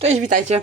Cześć, witajcie.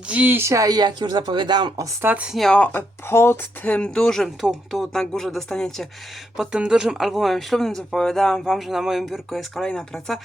Dzisiaj, jak już zapowiadałam ostatnio, pod tym dużym, tu, tu na górze dostaniecie, pod tym dużym albumem ślubnym zapowiadałam Wam, że na moim biurku jest kolejna praca.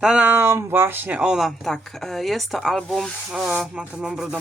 Tadam, właśnie ona, tak. e, Jest to album, e, mam to mam brudą.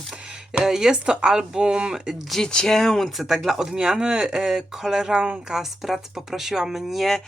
E, Jest to album dziecięcy, tak dla odmiany. E, Koleżanka z pracy poprosiła mnie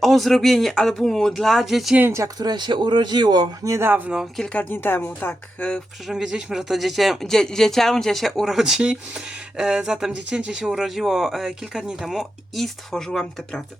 o zrobienie albumu dla dziecięcia, które się urodziło niedawno, kilka dni temu, tak. Yy, przy czym wiedzieliśmy, że to dziecię, dzie, dziecięcie się urodzi. Yy, zatem dziecięcie się urodziło yy, kilka dni temu i stworzyłam tę pracę.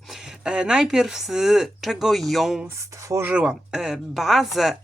Yy, najpierw z czego ją stworzyłam? Yy, bazę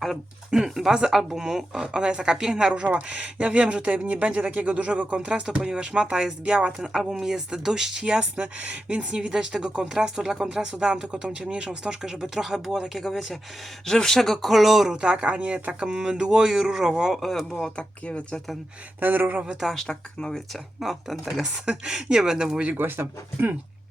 albumu bazę albumu. Ona jest taka piękna, różowa. Ja wiem, że tutaj nie będzie takiego dużego kontrastu, ponieważ mata jest biała, ten album jest dość jasny, więc nie widać tego kontrastu. Dla kontrastu dałam tylko tą ciemniejszą wstążkę, żeby trochę było takiego, wiecie, żywszego koloru, tak, a nie tak mdło i różowo, e, bo takie, wiecie, ten, ten różowy to aż tak, no wiecie, no ten teraz nie będę mówić głośno.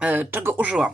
E, czego użyłam.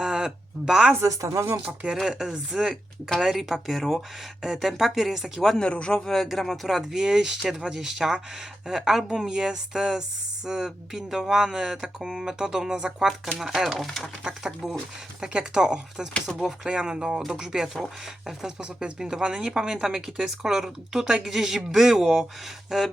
E, Bazę stanowią papiery z galerii papieru. E, Ten papier jest taki ładny, różowy, gramatura 220. E, Album jest zbindowany taką metodą na zakładkę, na L. Tak, tak, tak, był, tak jak to, w ten sposób było wklejane do, do grzbietu. W ten sposób jest zbindowany. Nie pamiętam jaki to jest kolor. Tutaj gdzieś było,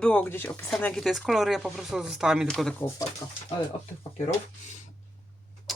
było gdzieś opisane jaki to jest kolor. Ja po prostu została mi tylko taka okładka od tych papierów.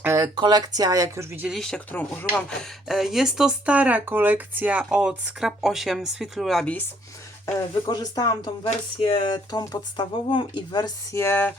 E, Kolekcja, jak już widzieliście, którą użyłam, e, jest to stara kolekcja od Scrap 8 Sweet Lullabies. E, Wykorzystałam tą wersję, tą podstawową i wersję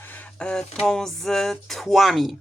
tą z tłami.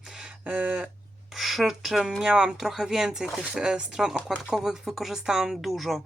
Przy czym miałam trochę więcej tych stron okładkowych, wykorzystałam dużo,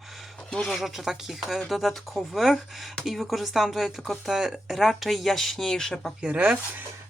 dużo rzeczy takich dodatkowych i wykorzystałam tutaj tylko te raczej jaśniejsze papiery.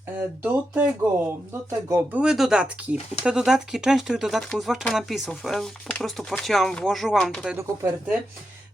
E, Do tego, do tego były dodatki. Te dodatki, część tych dodatków, zwłaszcza napisów, e, po prostu pocięłam, włożyłam tutaj do koperty.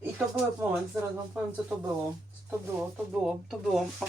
I to były, moment, zaraz wam powiem co to było. To było, to było, to było. O.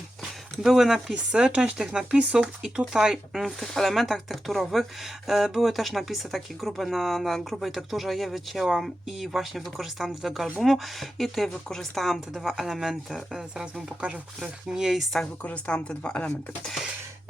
Były napisy, część tych napisów i tutaj mm, w tych elementach tekturowych e, były też napisy takie grube na, na grubej tekturze. Je wycięłam i właśnie wykorzystałam do tego albumu. I tutaj wykorzystałam te dwa elementy. Zaraz wam pokażę, w których miejscach wykorzystałam te dwa elementy.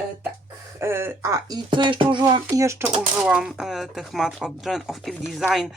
E, tak. E, a i co jeszcze użyłam? I jeszcze użyłam e, tych mat od Gen of Eve Design.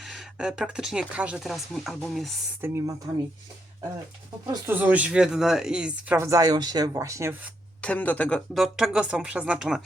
Praktycznie każdy teraz mój album jest z tymi matami. Po prostu są świetne i sprawdzają się właśnie w tym, do tego, do czego są przeznaczone.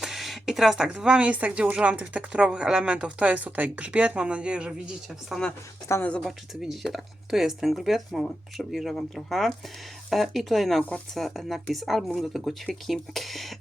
I teraz tak, dwa miejsca, gdzie użyłam tych tekturowych elementów, to jest tutaj grzbiet, mam nadzieję, że widzicie, wstanę, wstanę zobaczyć, co widzicie, tak, tu jest ten grzbiet, moment, przybliżę Wam trochę. E, i tutaj na okładce napis album, do tego ćwieki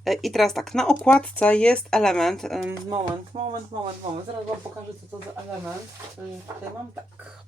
E, i teraz tak, na okładce jest element, em, moment, moment, moment, moment, zaraz Wam pokażę, co to za element, E, tutaj mam tak,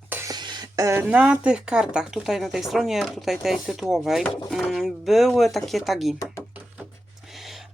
na tych kartach, tutaj na tej stronie, tutaj tej tytułowej, mm, były takie tagi.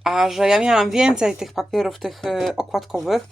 A że ja miałam więcej tych papierów, tych e, okładkowych,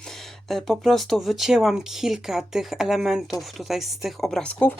e, po prostu wycięłam kilka tych elementów tutaj z tych obrazków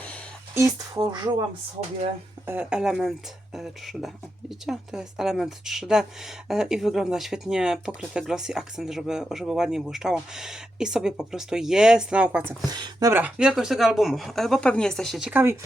i stworzyłam sobie e, element e, 3D. O, widzicie? To jest element 3D e, i wygląda świetnie pokryte glossy akcent, żeby, żeby ładnie błyszczało. I sobie po prostu jest na okładce. Dobra, wielkość tego albumu, bo pewnie jesteście ciekawi.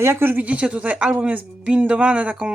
Jak już widzicie, tutaj album jest bindowany taką,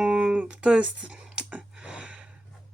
to jest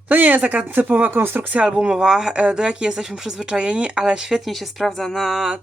to nie jest taka typowa konstrukcja albumowa, e, do jakiej jesteśmy przyzwyczajeni, ale świetnie się sprawdza na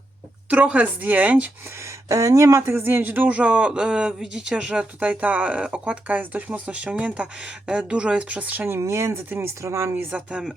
trochę zdjęć. E, Nie ma tych zdjęć dużo. e, Widzicie, że tutaj ta okładka jest dość mocno ściągnięta. Dużo jest przestrzeni między tymi stronami, zatem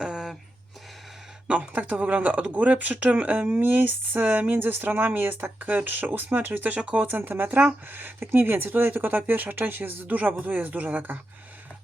no, tak to wygląda od góry. Przy czym miejsce między stronami jest tak e, 3 ósme, czyli coś około centymetra. Tak mniej więcej. Tutaj tylko ta pierwsza część jest duża, bo tu jest duża taka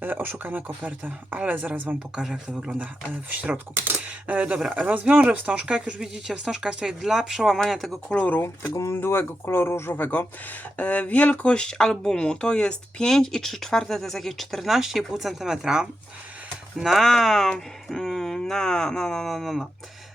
e, oszukana koperta, ale zaraz Wam pokażę, jak to wygląda e, w środku. E, Dobra, rozwiążę wstążkę. Jak już widzicie, wstążka jest tutaj dla przełamania tego koloru, tego mdłego koloru różowego. Wielkość albumu to jest 5 i 3 czwarte, to jest jakieś 14,5 cm. Na, mm, na, na, na, na, na, na.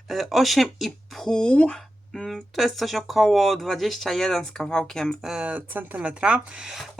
E, 8,5 mm, to jest coś około 21 z kawałkiem e, centymetra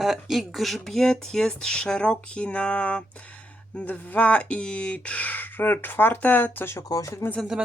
E, i grzbiet jest szeroki na 2 i 3 czwarte, coś około 7 cm.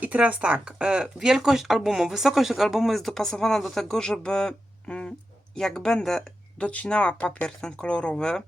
I teraz tak, e, wielkość albumu, wysokość tego albumu jest dopasowana do tego, żeby mm, jak będę docinała papier ten kolorowy,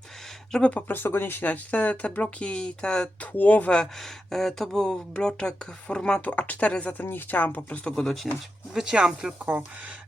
żeby po prostu go nie ścinać. Te, te bloki, te tłowe, e, to był bloczek formatu A4, zatem nie chciałam po prostu go docinać. Wycięłam tylko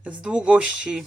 z długości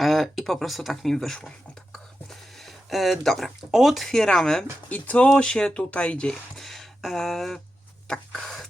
e, i po prostu tak mi wyszło. Tak. E, dobra, otwieramy i co się tutaj dzieje? Tak,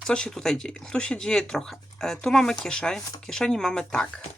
co się tutaj dzieje? Tu się dzieje trochę. Tu mamy kieszeń, w kieszeni mamy tak.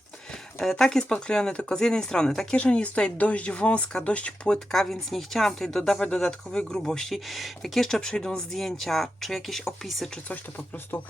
E, tak jest podklejony tylko z jednej strony. Ta kieszeń jest tutaj dość wąska, dość płytka, więc nie chciałam tutaj dodawać dodatkowej grubości. Jak jeszcze przyjdą zdjęcia, czy jakieś opisy, czy coś, to po prostu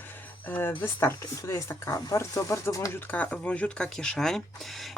e, wystarczy. I tutaj jest taka bardzo, bardzo wąziutka, wąziutka kieszeń.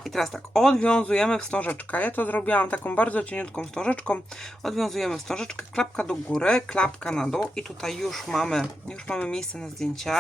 I teraz tak, odwiązujemy wstążeczkę. Ja to zrobiłam taką bardzo cieniutką wstążeczką. Odwiązujemy wstążeczkę, klapka do góry, klapka na dół i tutaj już mamy, już mamy miejsce na zdjęcie.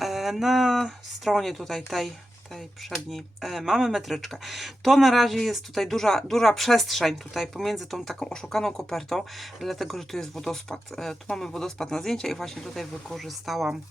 E, Na stronie tutaj tej tej przedniej e, mamy metryczkę. To na razie jest tutaj duża, duża przestrzeń tutaj pomiędzy tą taką oszukaną kopertą, dlatego że tu jest wodospad. E, tu mamy wodospad na zdjęcia i właśnie tutaj wykorzystałam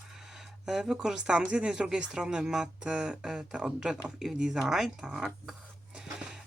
e, wykorzystałam z jednej z drugiej strony maty e, te od Gen of Eve Design, tak.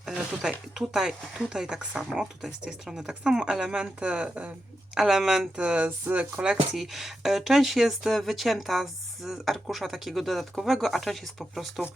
E, Tutaj, tutaj, tutaj tak samo, tutaj z tej strony tak samo, elementy, e, elementy z kolekcji. E, Część jest wycięta z arkusza takiego dodatkowego, a część jest po prostu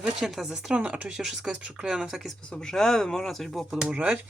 wycięta ze strony. Oczywiście wszystko jest przyklejone w taki sposób, żeby można coś było podłożyć.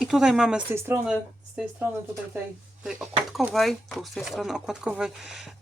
I tutaj mamy z tej strony, z tej strony tutaj tej, tej okładkowej, tu z tej strony okładkowej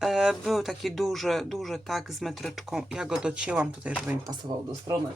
e, był taki duży, duży tak z metryczką. Ja go docięłam tutaj, żeby mi pasował do strony.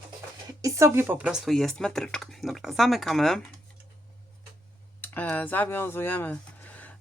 I sobie po prostu jest metryczka. Dobra, zamykamy. E, zawiązujemy,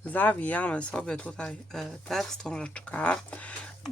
zawijamy sobie tutaj e, tę wstążeczkę.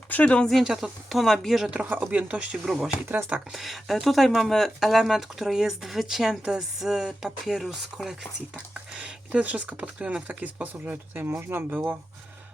Przyjdą zdjęcia, to, to nabierze trochę objętości, grubości. I teraz tak, e, tutaj mamy element, który jest wycięty z papieru z kolekcji, tak. I to jest wszystko podklejone w taki sposób, żeby tutaj można było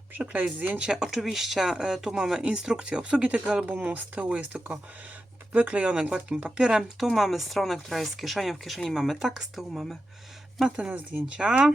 przykleić zdjęcie. Oczywiście e, tu mamy instrukcję obsługi tego albumu, z tyłu jest tylko wyklejone gładkim papierem. Tu mamy stronę, która jest z kieszenią, w kieszeni mamy tak, z tyłu mamy matę na zdjęcia.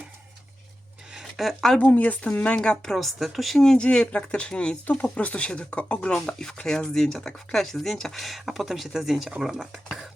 E, Album jest mega prosty. Tu się nie dzieje praktycznie nic. Tu po prostu się tylko ogląda i wkleja zdjęcia. Tak, wkleja się zdjęcia, a potem się te zdjęcia ogląda. Tak.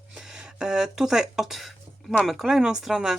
E, Tutaj od... mamy kolejną stronę.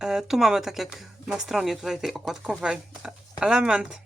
E, Tu mamy, tak jak na stronie tutaj tej okładkowej, element.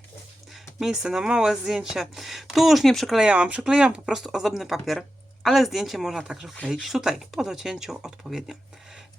Miejsce na małe zdjęcie. Tu już nie przyklejałam. Przyklejałam po prostu ozdobny papier, ale zdjęcie można także wkleić tutaj po docięciu odpowiednio.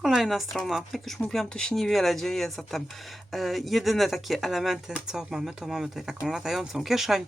Kolejna strona, jak już mówiłam, to się niewiele dzieje, zatem e, jedyne takie elementy, co mamy, to mamy tutaj taką latającą kieszeń.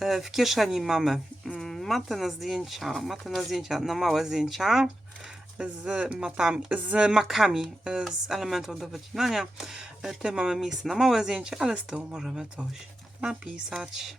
E, w kieszeni mamy mm, matę na zdjęcia, matę na zdjęcia, na małe zdjęcia z matami, z makami, e, z elementów do wycinania. Tutaj mamy miejsce na małe zdjęcie, ale z tyłu możemy coś napisać.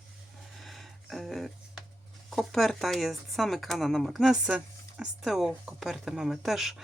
Koperta jest zamykana na magnesy. Z tyłu koperty mamy też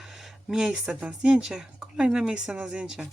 miejsce na zdjęcie, kolejne miejsce na zdjęcie,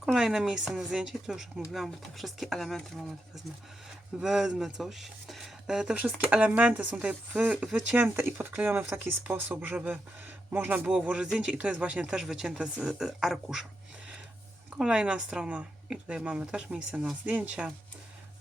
kolejne miejsce na zdjęcie. Tu już jak mówiłam, te wszystkie elementy mamy, wezmę, wezmę coś. E, Te wszystkie elementy są tutaj wy, wycięte i podklejone w taki sposób, żeby można było włożyć zdjęcie i to jest właśnie też wycięte z e, arkusza. Kolejna strona i tutaj mamy też miejsce na zdjęcie.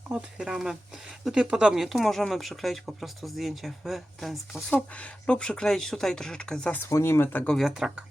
Otwieramy. Tutaj podobnie, tu możemy przykleić po prostu zdjęcie w ten sposób lub przykleić tutaj troszeczkę zasłonimy tego wiatraka.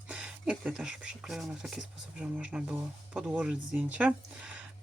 I tutaj też przyklejone w taki sposób, żeby można było podłożyć zdjęcie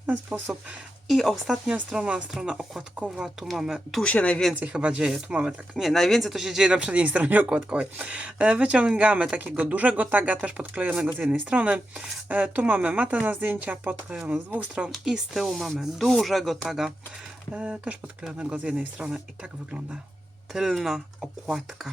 w ten sposób. I ostatnia strona, strona okładkowa, tu mamy, tu się najwięcej chyba dzieje, tu mamy tak, nie, najwięcej to się dzieje na przedniej stronie okładkowej. E, Wyciągamy takiego dużego taga, też podklejonego z jednej strony. E, Tu mamy matę na zdjęcia, podklejoną z dwóch stron i z tyłu mamy dużego taga, e, też podklejonego z jednej strony i tak wygląda tylna okładka.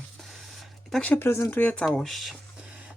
I tak się prezentuje całość.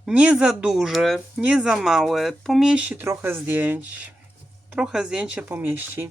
Nie za duży, nie za mały, pomieści trochę zdjęć, trochę zdjęć się pomieści,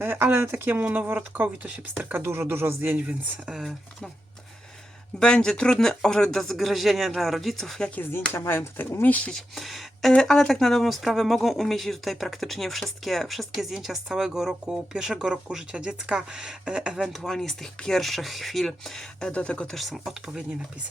E, ale takiemu noworodkowi to się psterka dużo, dużo zdjęć, więc e, no, będzie trudny orzech do zgryzienia dla rodziców, jakie zdjęcia mają tutaj umieścić. E, Ale tak na dobrą sprawę mogą umieścić tutaj praktycznie wszystkie, wszystkie zdjęcia z całego roku, pierwszego roku życia dziecka, ewentualnie z tych pierwszych chwil. Do tego też są odpowiednie napisy.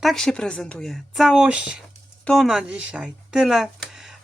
Tak się prezentuje całość. To na dzisiaj tyle.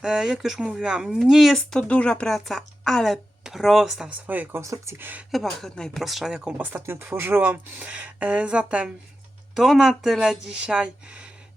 E, Jak już mówiłam, nie jest to duża praca, ale prosta w swojej konstrukcji. Chyba najprostsza, jaką ostatnio tworzyłam. E, Zatem to na tyle dzisiaj.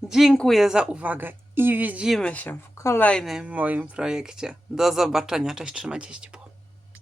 Dziękuję za uwagę i widzimy się w kolejnym moim projekcie. Do zobaczenia. Cześć, trzymajcie się ciepło.